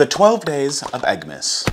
The 12 days of Eggmas.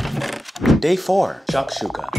Day four, shakshuka.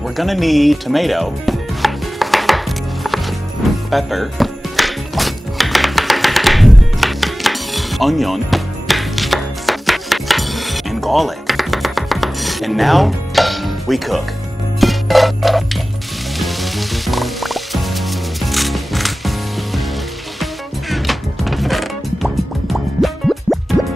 We're gonna need tomato, pepper, onion, and garlic. And now, we cook.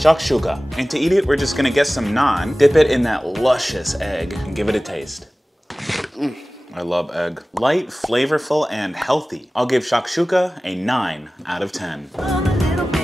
Shakshuka. And to eat it, we're just gonna get some naan, dip it in that luscious egg, and give it a taste. Mm, I love egg. Light, flavorful, and healthy. I'll give shakshuka a 9 out of 10.